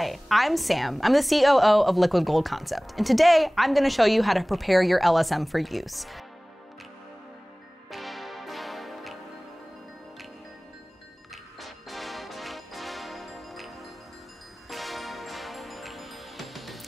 Hi, I'm Sam. I'm the COO of Liquid Gold Concept, and today I'm going to show you how to prepare your LSM for use.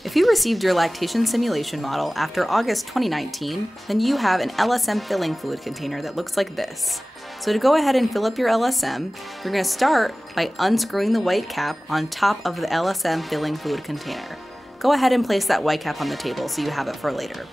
If you received your lactation simulation model after August 2019, then you have an LSM filling fluid container that looks like this. So to go ahead and fill up your LSM, you're going to start by unscrewing the white cap on top of the LSM filling fluid container. Go ahead and place that white cap on the table so you have it for later.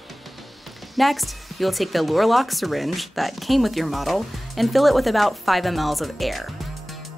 Next, you'll take the Luer-Lock syringe that came with your model and fill it with about 5 ml of air.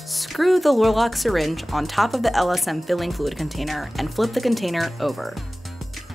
Screw the Luer-Lock syringe on top of the LSM filling fluid container and flip the container over.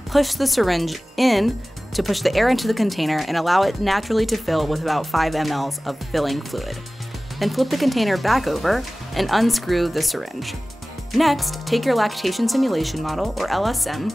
Push the syringe in to push the air into the container and allow it naturally to fill with about 5 ml of filling fluid. Then flip the container back over and unscrew the syringe. Next, take your lactation simulation model, or LSM.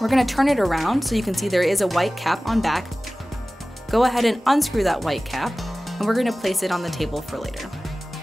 We're going to turn it around so you can see there is a white cap on back. Go ahead and unscrew that white cap, and we're going to place it on the table for later.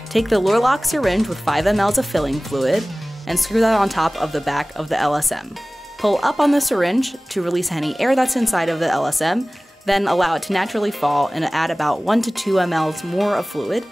Take the Luer-Lock syringe with 5 ml of filling fluid and screw that on top of the back of the LSM. Pull up on the syringe to release any air that's inside of the LSM, then allow it to naturally fall and add about 1 to 2 ml more of fluid.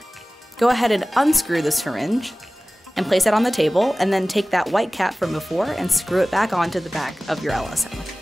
Go ahead and unscrew the syringe and place it on the table, and then take that white cap from before and screw it back onto the back of your LSM.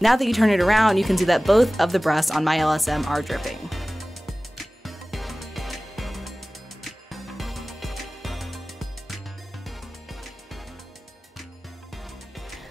Now that you turn it around, you can see that both of the breasts on my LSM are dripping.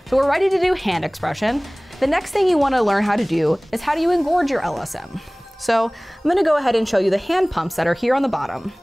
So we're ready to do hand expression. The next thing you wanna learn how to do is how do you engorge your LSM. So I'm gonna go ahead and show you the hand pumps that are here on the bottom.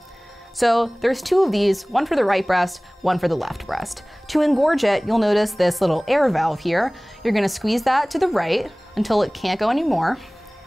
So there's two of these, one for the right breast, one for the left breast. To engorge it, you'll notice this little air valve here. You're gonna squeeze that to the right until it can't go anymore.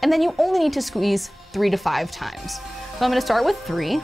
And then you only need to squeeze three to five times. So I'm gonna start with three.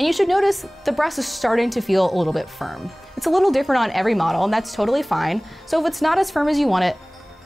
And you should notice the breast is starting to feel a little bit firm. It's a little different on every model and that's totally fine. So if it's not as firm as you want it,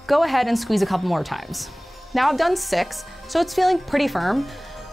go ahead and squeeze a couple more times. Now I've done six, so it's feeling pretty firm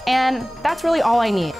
and that's really all I need.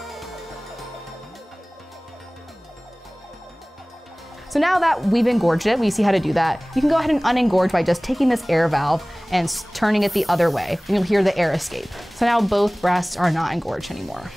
So now that we've engorged it, we see how to do that, you can go ahead and unengorge by just taking this air valve and turning it the other way, and you'll hear the air escape. So now both breasts are not engorged anymore.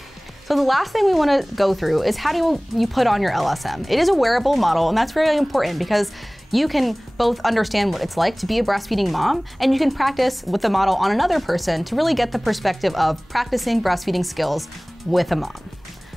So the last thing we wanna go through is how do you put on your LSM? It is a wearable model and that's really important because you can both understand what it's like to be a breastfeeding mom and you can practice with the model on another person to really get the perspective of practicing breastfeeding skills with a mom.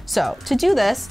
So to do this,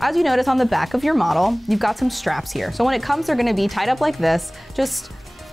as you notice on the back of your model, you've got some straps here. So when it comes, they're gonna be tied up like this, just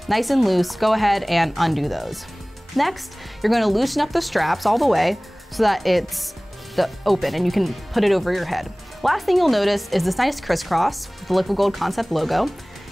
nice and loose. Go ahead and undo those. Next, you're gonna loosen up the straps all the way so that it's the open and you can put it over your head. Last thing you'll notice is this nice crisscross with the Liquid Gold Concept logo.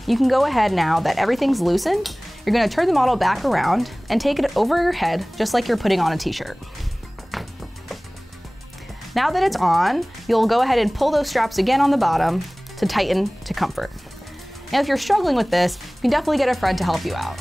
You can go ahead now that everything's loosened, you're gonna turn the model back around and take it over your head just like you're putting on a t-shirt. Now that it's on, you'll go ahead and pull those straps again on the bottom to tighten to comfort. Now, if you're struggling with this, you can definitely get a friend to help you out.